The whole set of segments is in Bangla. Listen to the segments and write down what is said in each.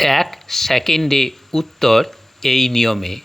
এক সেকেন্ডে উত্তর এই নিয়মে।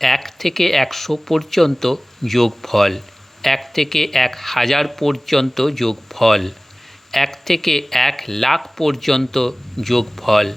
এক থেকে একশো পর্যন্ত যোগফল। এক থেকে এক হাজার পর্যন্ত যোগফল। এক থেকে এক লাখ পর্যন্ত যোগফল।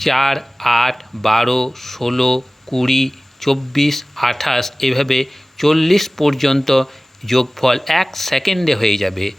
চার, আট, বারো, ষোলো, কুড়ি, চব্বিশ, আঠাশ এভাবে চল্লিশ পর্যন্ত যোগফল এক সেকেন্ডে হয়ে যাবে।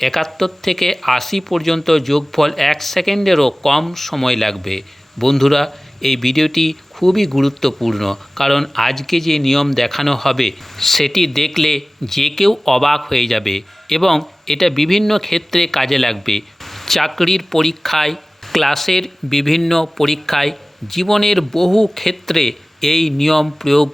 একাত্তর থেকে আশি পর্যন্ত যোগফল এক সেকেন্ডেরও কম সময় লাগবে। বন্ধুরা, এই ভিডিওটি খুবই গুরুত্বপূর্ণ, কারণ আজকে যে নিয়ম দেখানো হবে, সেটি দেখলে যে কেউ অবাক হয়ে যাবে এবং এটা বিভিন্ন ক্ষেত্রে কাজে লাগবে। চাকরির পরীক্ষায়, ক্লাসের বিভিন্ন পরীক্ষায়, জীবনের বহু ক্ষেত্রে এই নিয়ম প্রয়োগ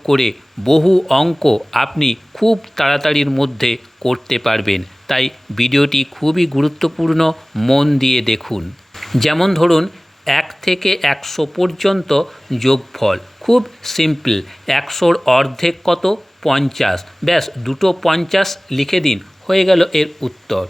করে বহু অঙ্ক আপনি খুব তাড়াতাড়ির মধ্যে করতে পারবেন। তাই ভিডিওটি খুবই গুরুত্বপূর্ণ, মন দিয়ে দেখুন। যেমন ধরুন এক থেকে একশো পর্যন্ত যোগফল। খুব সিম্পল, একশোর অর্ধেক কত? পঞ্চাশ। ব্যাস, দুটো পঞ্চাশ লিখে দিন, হয়ে গেল এর উত্তর।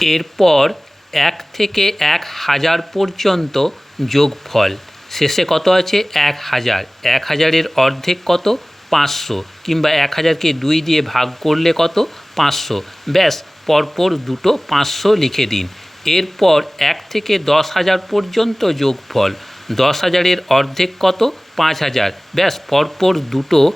এরপর এক থেকে এক হাজার পর্যন্ত যোগফল। শেষে কত আছে? এক হাজার। এক হাজারের অর্ধেক কত? পাঁচশো। কিংবা এক হাজারকে দুই দিয়ে ভাগ করলে কত? পাঁচশো। ব্যাস, পরপর দুটো পাঁচশো লিখে দিন। এরপর এক থেকে দশ হাজার পর্যন্ত যোগফল। দশ হাজারের অর্ধেক কত? পাঁচ হাজার। ব্যাস, পরপর দুটো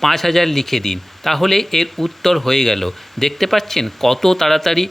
পাঁচ হাজার লিখে দিন। তাহলে এর উত্তর হয়ে গেল। দেখতে পাচ্ছেন কত তাড়াতাড়ি?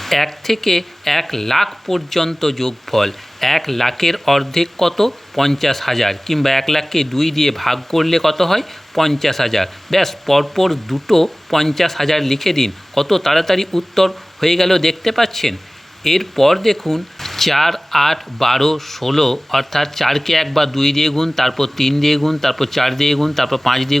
এক থেকে এক লাখ পর্যন্ত যোগফল। এক লাখের অর্ধেক কত? পঞ্চাশ হাজার। কিংবা এক লাখকে দুই দিয়ে ভাগ করলে কত হয়? পঞ্চাশ হাজার। ব্যাস, পরপর দুটো পঞ্চাশ হাজার লিখে দিন। কত তাড়াতাড়ি উত্তর হয়ে গেল দেখতে পাচ্ছেন? এরপর দেখুন চার, আট, বারো, ষোলো, অর্থাৎ চারকে একবার দুই দিয়ে গুণ, তারপর তিন দিয়ে গুণ, তারপর চার দিয়ে গুণ, তারপর পাঁচ দিয়ে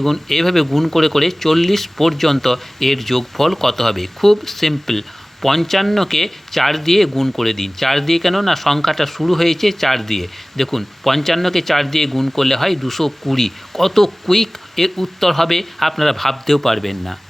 গুণ এইভাবে গুণ করে করে চল্লিশ পর্যন্ত এর যোগফল কত হবে? খুব সিম্পল। পঞ্চান্নকে চার দিয়ে গুণ করে দিন। চার দিয়ে কেন? না, সংখ্যাটা শুরু হয়েছে চার দিয়ে। দেখুন, পঞ্চান্নকে চার দিয়ে গুণ করলে হয় দুশো কুড়ি। কত কুইক এর উত্তর হবে আপনারা ভাবতেও পারবেন না।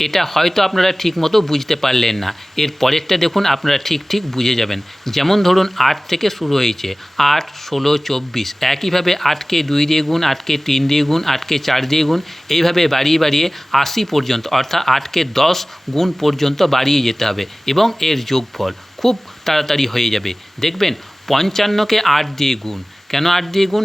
এটা হয়তো আপনারা ঠিক মতো বুঝতে পারলেন না। এর পরেরটা দেখুন, আপনারা ঠিক ঠিক বুঝে যাবেন। যেমন ধরুন, আট থেকে শুরু হয়েছে। আট, ষোলো, চব্বিশ। একইভাবে আটকে দুই দিয়ে গুণ, আটকে তিন দিয়ে গুণ, আটকে চার দিয়ে গুণ। এইভাবে বাড়িয়ে বাড়িয়ে আশি পর্যন্ত, অর্থাৎ আটকে দশ গুণ পর্যন্ত বাড়িয়ে যেতে হবে এবং এর যোগফল খুব তাড়াতাড়ি হয়ে যাবে। দেখবেন, পঞ্চান্নকে আট দিয়ে গুণ। কেন আট দিয়ে গুণ?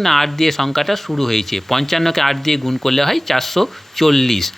না, আট দিয়ে সংখ্যাটা শুরু হয়েছে। পঞ্চান্নকে আট দিয়ে গুণ করলে হয় চারশো চল্লিশ।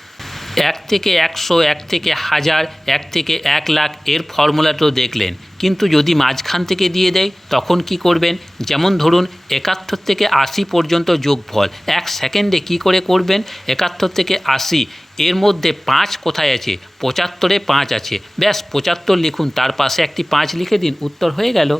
এক থেকে একশো, এক থেকে হাজার, এক থেকে এক লাখ এর ফর্মুলাটাও দেখলেন। কিন্তু যদি মাঝখান থেকে দিয়ে দেয়, তখন কি করবেন? যেমন ধরুন, একাত্তর থেকে আশি পর্যন্ত যোগফল। এক সেকেন্ডে কি করে করবেন? একাত্তর থেকে আশি, এর মধ্যে পাঁচ কোথায় আছে? পঁচাত্তরে পাঁচ আছে। ব্যাস, পঁচাত্তর লিখুন, তার পাশে একটি পাঁচ লিখে দিন, উত্তর হয়ে গেল।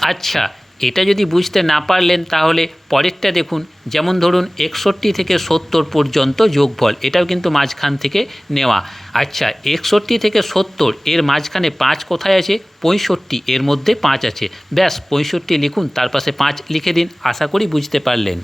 আচ্ছা এটা যদি বুঝতে না পারলেন তাহলে পরেরটা দেখুন। যেমন ধরুন একষট্টি থেকে সত্তর পর্যন্ত যোগফল, এটাও কিন্তু মাঝখান থেকে নেওয়া। আচ্ছা একষট্টি থেকে সত্তর, এর মাঝখানে পাঁচ কোথায় আছে? পঁয়ষট্টি, এর মধ্যে পাঁচ আছে। ব্যাস, পঁয়ষট্টি লিখুন, তার পাশে পাঁচ লিখে দিন, আশা করি বুঝতে পারলেন।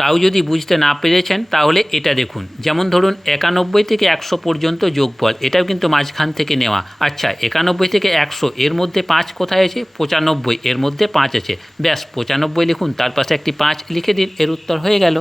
তাও যদি বুঝতে না পেরেছেন, তাহলে এটা দেখুন। যেমন ধরুন, একানব্বই থেকে একশো পর্যন্ত যোগফল, এটাও কিন্তু মাঝখান থেকে নেওয়া। আচ্ছা একানব্বই থেকে একশো, এর মধ্যে পাঁচ কোথায় আছে? পঁচানব্বই, এর মধ্যে পাঁচ আছে। ব্যাস, পঁচানব্বই লিখুন, তার পাশে একটি পাঁচ লিখে দিন, এর উত্তর হয়ে গেল।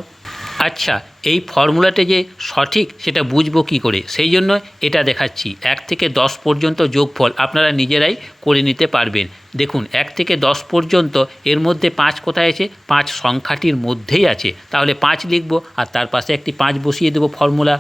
আচ্ছা এই ফর্মুলাটা যে সঠিক সেটা বুঝব কী করে? সেই জন্য এটা দেখাচ্ছি। এক থেকে দশ পর্যন্ত যোগফল আপনারা নিজেরাই করে নিতে পারবেন। দেখুন, এক থেকে দশ পর্যন্ত এর মধ্যে পাঁচ কোথায় আছে? পাঁচ সংখ্যাটির মধ্যেই আছে। তাহলে পাঁচ লিখব আর তার পাশে একটি পাঁচ বসিয়ে দেবো ফর্মুলা।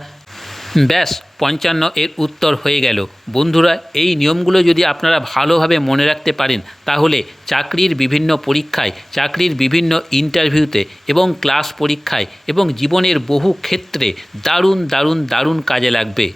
ব্যাস, পঞ্চান্ন এর উত্তর হয়ে গেল। বন্ধুরা, এই নিয়মগুলো যদি আপনারা ভালোভাবে মনে রাখতে পারেন, তাহলে চাকরির বিভিন্ন পরীক্ষায়, চাকরির বিভিন্ন ইন্টারভিউতে এবং ক্লাস পরীক্ষায় এবং জীবনের বহু ক্ষেত্রে দারুণ দারুণ দারুণ কাজে লাগবে।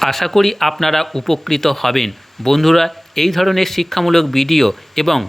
আশা করি আপনারা উপকৃত হবেন। বন্ধুরা, এই ধরনের শিক্ষামূলক ভিডিও এবং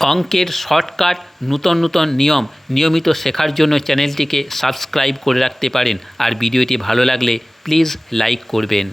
অঙ্কের শর্টকাট নূতন নূতন নিয়ম নিয়মিত শেখার জন্য চ্যানেলটিকে সাবস্ক্রাইব করে রাখতে পারেন। আর ভিডিওটি ভালো লাগলে প্লিজ লাইক করবেন।